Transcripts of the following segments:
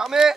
pas.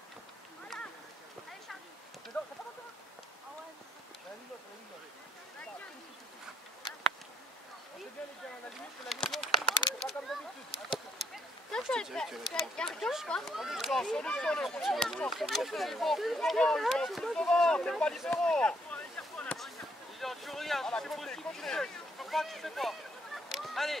Allez,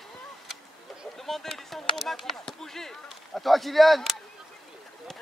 demandez, Lissandro, Mathis, faut bouger. À toi, Kylian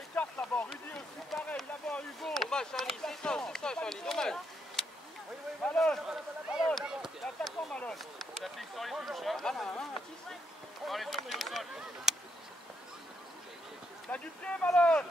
Écarte là-bas, Rudy aussi, pareil, là-bas, Hugo. Dommage, Charlie, c'est ça, c'est ça, Charlie, dommage. Malone, Malone, l'attaquant Malone. T'as du pied, Malone.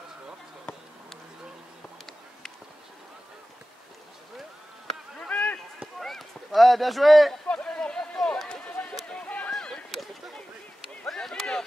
Plus vite. Ouais, bien joué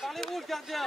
Parlez-vous, le gardien.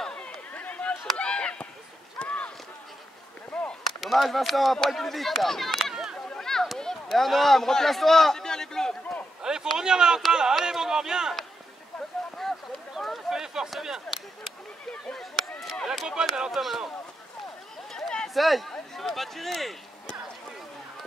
Dommage, Vincent, pas aller plus vite là Bien, Noam, replace-toi C'est bien les bleus. Allez, faut revenir, Valentin, là. Allez, mon grand, bien. Fais l'effort, c'est bien. Elle accompagne, Valentin, maintenant. Essaye Ça veut pas tirer.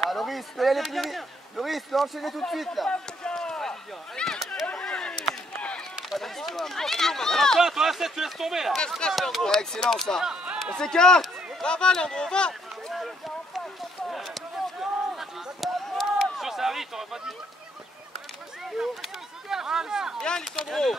Ah, Loris, tu peux aller plus vite Loris, tu peux enchaîner tout de suite là Valentin, toi, 7, tu laisses tomber, là. Reste. Ouais, excellent ça On s'écarte Va, va, Leandro, va. Sûr, ça arrive. Bien, Lissandro.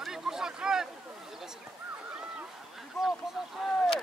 Allez, concentré. Hugo, faut monter.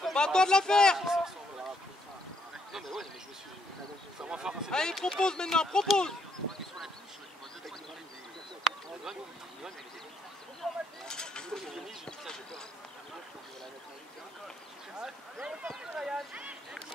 C'est pas à toi de la faire. Allez, propose maintenant, propose.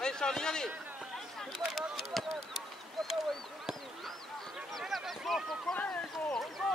Allez, Charlie, allez. Hugo, faut coller, Hugo. Hugo.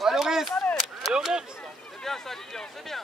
Ouais, Loris Allez, on monte. C'est bien ça, Lilian, c'est bien.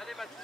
Allez, Mathis.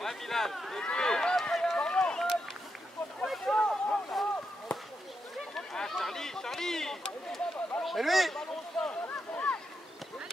Ouais, Milan, bien joué. Ah, Charlie, Charlie. Et lui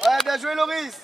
Ouais, bien joué Loris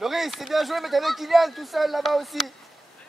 Loris, c'est bien joué, mais t'avais Kylian tout seul là-bas aussi.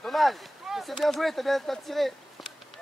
Dommage. C'est bien joué, t'as bien tiré.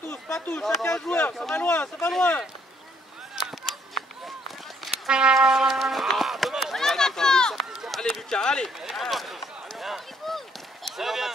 tous, pas tous, chacun joueur, ça va loin, ça va loin. Ah, dommage. Allez, Lucas, allez. C'est bien.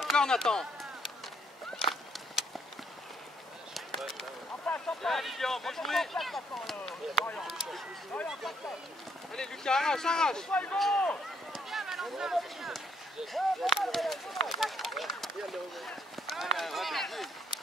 Encore Nathan. Bien, Lilian, bien joué. Allez, Lucas, arrache, arrache. Toi, Hugo.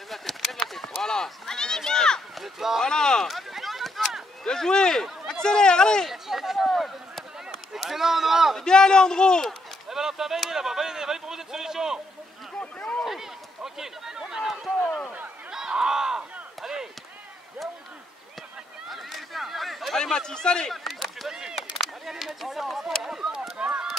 Lève la tête, lève la tête. Voilà. Voilà. Bien joué. Accélère, allez. Excellent Noam C'est bien, Leandro. Eh, Valentin, va aider là-bas, va aider, va lui proposer une solution. Tranquille. Ah, allez. Allez, Mathis, allez. Allez, allez, Mathis, ça passe pas, allez.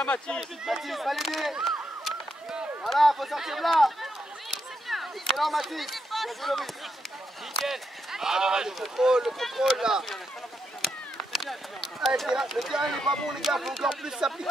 Bien, Mathis. Mathis, validé Voilà, faut sortir de là Excellent Mathis Bien joué Loris Nickel. Ah, le contrôle, le contrôle là Ah, le terrain- Le terrain il est pas bon les gars, faut encore plus s'appliquer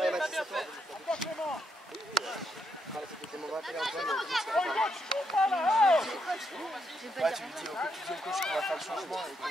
Allez, Mathis, c'est toi. Allez. Oh, oh. Ouais, tu lui dis au coach qu'on va faire le changement et qu'on va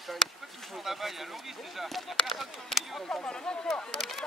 faire une Toujours là-bas, il y a Loris déjà. Il n'y a personne sur le milieu. Encore mal, encore.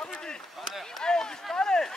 Rudy. Allez, pas, allez.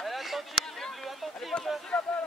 Allez, attentif, les bleus, attentif. Là-bas, là-bas.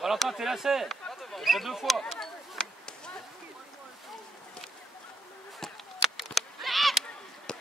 Valentin, t'es. C'est deux fois.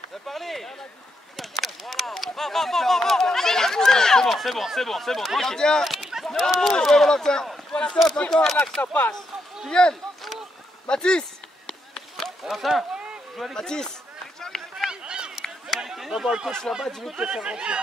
Viens parler. Voilà. Va, va, va, va, va. C'est bon, c'est bon, c'est bon, c'est bon. Tranquille. Bien C'est ça passe. Kylian Mathis Mathis Va voir le coach là-bas, dis-lui de te faire rentrer.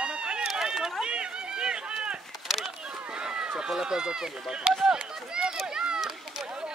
Tu vas prendre la place d'Antoine là-bas.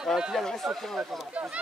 Euh, Kylian, reste sur le terrain là, attends. Non, c'est-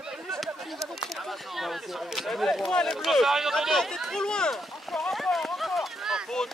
euh, je vais voir. Les bleus. Attends, t'es trop loin. Encore, encore, encore. En faute.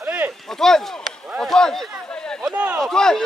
Allez. Antoine Antoine Oh non. Antoine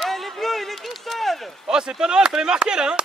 Eh, les bleus, il est tout seul. Oh, c'est pas normal, fallait marquer là. Hein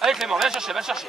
Allez Clément, viens chercher, viens chercher.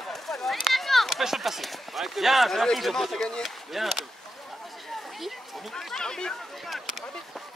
Empêche-le de passer. Viens, fais Allez, touche. Viens.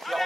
Attends,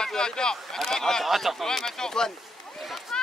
attends, attends. Attends, attends. Ouais, mais attends. Antoine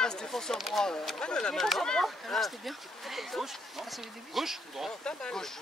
Passe défenseur droit. euh, Gauche ou droite Gauche.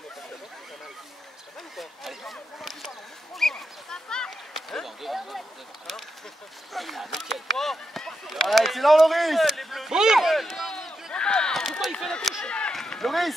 Voilà, excellent Loris Boum Pourquoi il fait la touche Loris,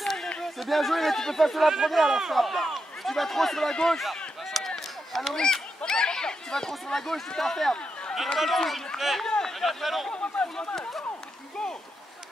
c'est bien joué, mais tu peux faire sur la première la frappe. Tu vas trop sur la gauche. Ah Loris, tu vas trop sur la gauche, tu t'enfermes.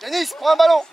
Yanis, prends un ballon.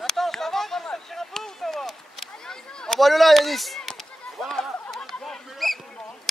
Attends, ça va Ça tire un peu ou ça va Envoie-le là, Yanis.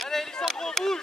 Allez, Lissandro, bouge.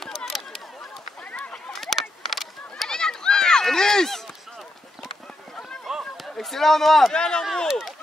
Yanis Excellent. Viens, Landreau.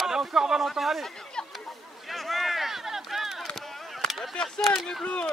Allez encore Valentin, allez Y'a personne, les bleus.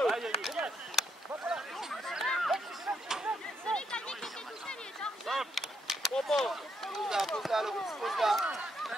Là, là, Loris, pose là.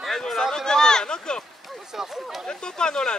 Allez, Nolan, Sortez encore, loin. Nolan, encore. Ressort, c'est fermé. Lève-toi pas, Nolan.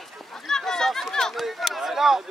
Ressort, c'est fermé. Excellent.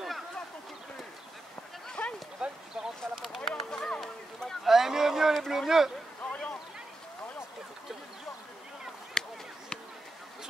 Allez, mieux, mieux, les bleus, mieux.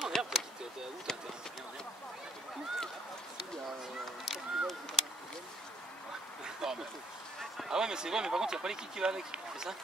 En herbe, t'as quitté, t'es où t'as t'es bien en herbe Ah ouais, mais c'est vrai, mais par contre, il n'y a pas l'équipe qui va avec. C'est ça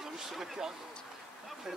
Ils ont juste sur le terrain. Oui,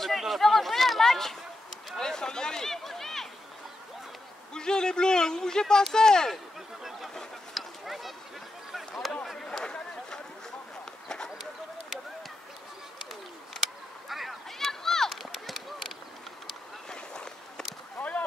je vais, rentrer dans le match. Allez, allez. Bougez, les bleus. Vous bougez pas assez.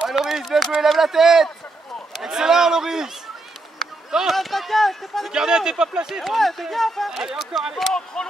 Ouais, Loris, bien joué, lève la tête. Excellent, Loris. T'inquiète, t'es pas Le le gardien, milieu. t'es pas placé, toi. Ouais, fais gaffe, hein. Allez, encore, allez.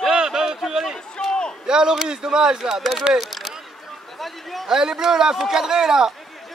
Viens, bah, tu allez. Bien, Loris, dommage, là. Bien joué. Allez, les bleus, là, faut cadrer, là.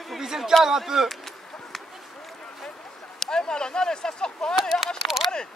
Faut viser le cadre un peu. Allez, Malone, allez, ça sort pas. Allez, arrache-toi, allez.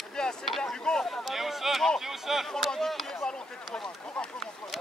C'est bien, c'est bien, Hugo. Pied au sol, pied au sol. Trop loin de tous les ballons, t'es trop loin. Cours un peu, mon pote.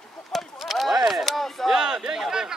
Tu cours pas, Hugo. Ouais. Bien, bien, gardien.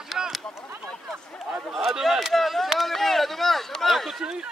Ah, dommage. Bien, dommage. Allez, continue.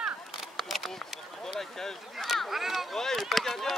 Dans la cage. Ouais, il est pas gardien.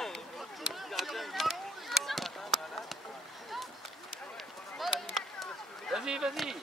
Vas-y, vas-y.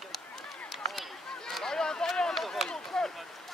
Derrière, derrière, là,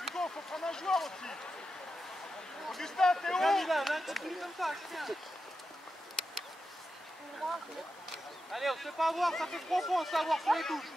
Hugo, faut prendre un joueur aussi. Augustin, t'es où viens, comme ça. Allez, on se fait pas avoir, ça fait trop fond, savoir sur les touches.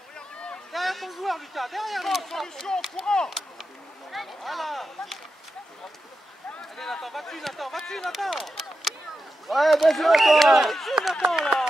Derrière ton joueur, Lucas, derrière lui. solution en courant. Voilà. Allez, Nathan, vas-tu, Nathan, vas-tu, Nathan Ouais, vas-y, Nathan Vas-y, Nathan, là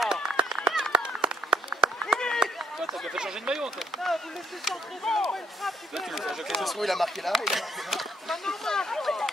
Toi, t'as bien fait changer de maillot, en. Non, ah, vous le laissez centrer, c'est pas une frappe, tu peux Là, tu laisses. Ce soir, il a marqué là. C'est pas normal, quoi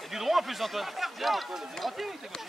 C'est du droit, en plus, Antoine. Viens, Antoine, t'es gaucher. T'es gaucher,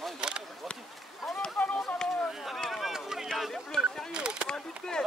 t'es gaucher.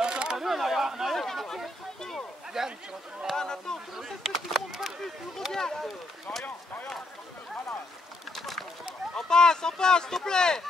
Ah, En passe, en passe, s'il te plaît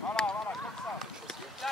Voilà, voilà, comme ça.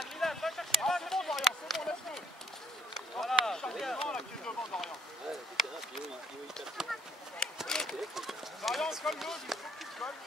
Milan, va chercher, Ah, va c'est bon, Dorian, c'est bon, laisse-le. Voilà, Cherche devant, là, qui est devant, Dorian. Dorian, colle-le, il faut que tu te colles.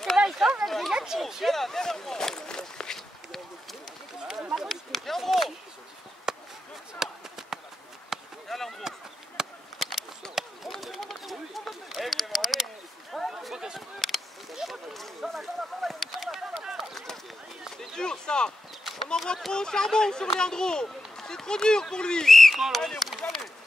C'est là, il sort, là, déjà, tu Leandro, viens là, viens vers moi Leandro Viens Leandro C'est dur ça On envoie trop au charbon sur Leandro C'est trop dur pour lui.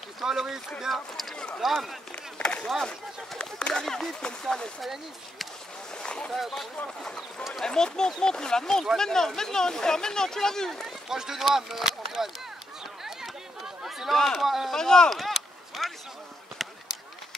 Pousse-toi, Loris, c'est bien. Ram, Ram. Fais la vite vite comme ça, laisse ça Yanis. Eh, Monte, monte, monte Nolan, monte Maintenant, maintenant maintenant, tu l'as vu Proche de Noam, euh, Antoine. Excellent, Bien, Antoine. C'est euh, pas grave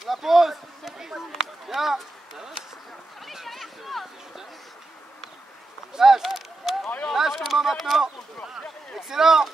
La pause. Bien. Lâche. Lâche Clément maintenant. Excellent.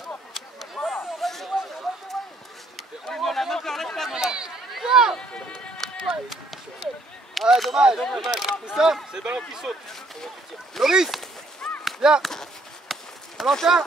Ouais, dommage. Christophe. C'est le ballon qui saute. Loris. Viens. Valentin.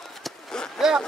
Viens.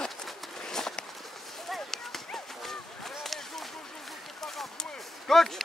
Coach.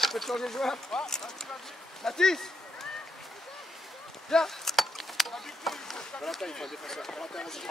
Tu peux te changer de joueur. Mathis. Viens. Valentin, il faut un défenseur. Valentin, vas-y.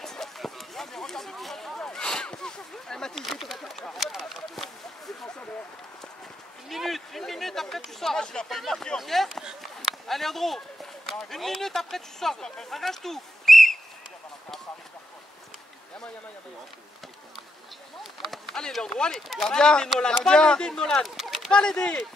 Allez, Mathis, vite, attaque. Défenseur dehors. Une minute, une minute après tu sors en Allez Andro Une minute après tu sors Arrache tout Allez Leandro, allez Pas l'aider Nolan, pas l'aider Nolan Pas l'aider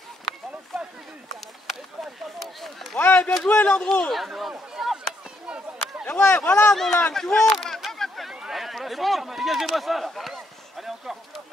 Ouais, bien joué Leandro ouais, voilà Nolan, tu vois C'est bon, dégagez-moi ça là.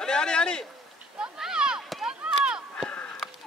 Allez, allez, allez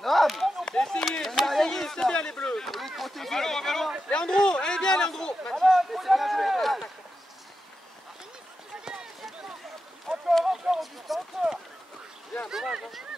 Noam. J'ai essayé, j'ai essayé, c'est bien les bleus. Leandro, allez bien Leandro. Encore, encore, encore. Bien, dommage hein.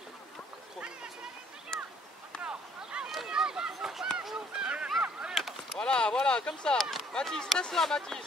Voilà, voilà, comme ça. Mathis, reste là, Mathis.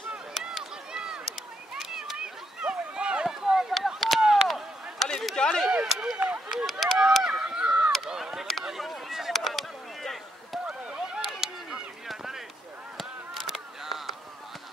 Allez, Lucas, allez.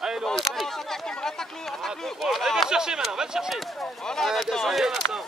Allez. Allez, attaque-le, attaque-le, attaque-le. Oh Allez, va le chercher maintenant, va le chercher. Voilà, Ouais, Nathan. Allez, Vincent.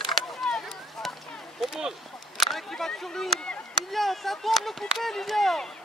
Propose. Un qui va sur lui. Lilian, c'est à toi de le couper, Lilian.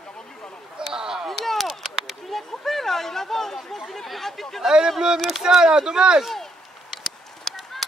Couper là, il avance. Je pense qu'il est plus rapide que Nathan. Allez les bleus, mieux que ça là, dommage.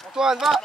Antoine, va.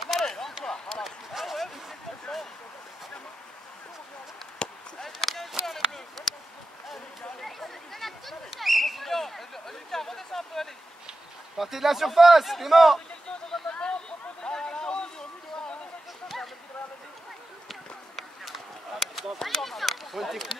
Partez de la surface, Clément.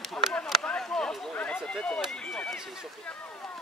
Pour une technique, il est- sa tête, c'est surpris.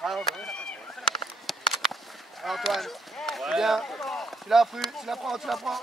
Ah, ouais. Ah, Antoine, c'est bien. Tu l'as pris, tu la prends, tu la prends.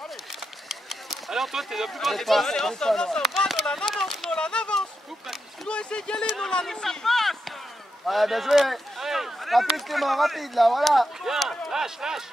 Allez, Antoine, t'es le plus grand Allez, des passe. deux. Allez, ensemble, ensemble. Va, Nolan, avance, Nolan, avance. Tu dois essayer d'y aller, Nolan, aussi. Ouais, bien joué. Rapide, Clément, rapide là, voilà. Viens, lâche, lâche.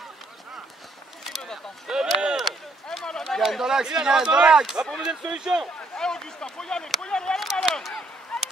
Bien. Yann, dans l'axe, dans l'axe. l'axe. Va proposer une solution. Allez, Augustin, faut y aller, faut y aller. Allez, malin.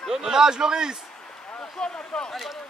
Dommage. Loris.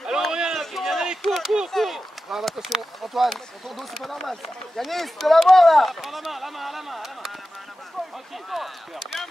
Allez, on revient, Kylian. Allez, cours, cours, cours. Attention, Antoine, ton dos, c'est pas normal ça. Yanis, tu peux l'avoir là. Prends la main, la main, la main, la main.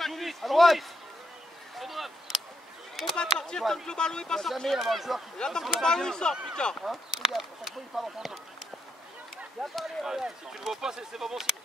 Joue vite, À droite. À droite. Faut pas sortir tant que le ballon est Il pas sorti. jamais avoir le joueur qui J'attends que le ballon il sorte, putain. Hein Fais gaffe, à chaque fois il part dans ton dos. Ouais, Si tu le vois pas, c'est c'est pas bon signe.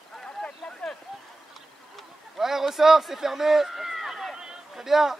Ouais, ressort, c'est fermé. Très bien.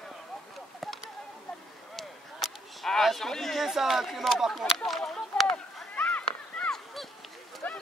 Ah, c'est compliqué ça, Clément, par contre.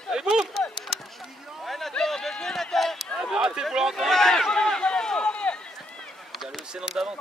Allez, boum Ouais, Nathan, bien joué, Nathan. Ah, Arrêtez de vouloir dans la cage Le c'est l'homme d'avant.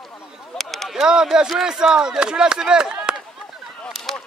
Bien, bien joué ça Bien joué la CV Oh,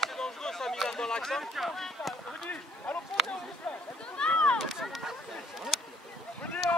c'est dangereux ça, Milan, dans l'axe. hein.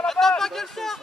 Attends pas qu'elle sorte.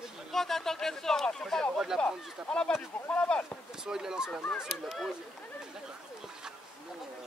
Pourquoi t'attends qu'elle sorte la prendre juste Prends la balle, prends la balle. Soit il la lance à la main, soit il la pose.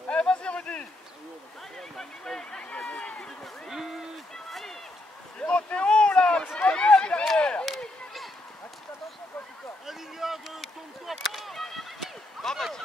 Allez, vas-y, Rudy. Hugo, t'es où là Tu vas derrière.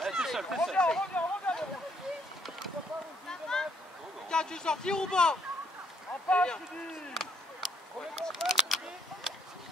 Allez, tout seul. Reviens, reviens, reviens. Tiens, tu ou pas? En passe, Rudy.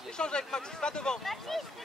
Échange avec Mathis, va devant.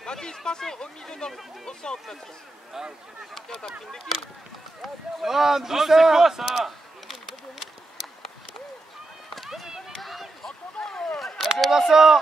Mathis, passe au, au milieu, dans le, au centre, Mathis. Tiens, t'as pris une béquille. Ah, tout c'est quoi ça joué Vincent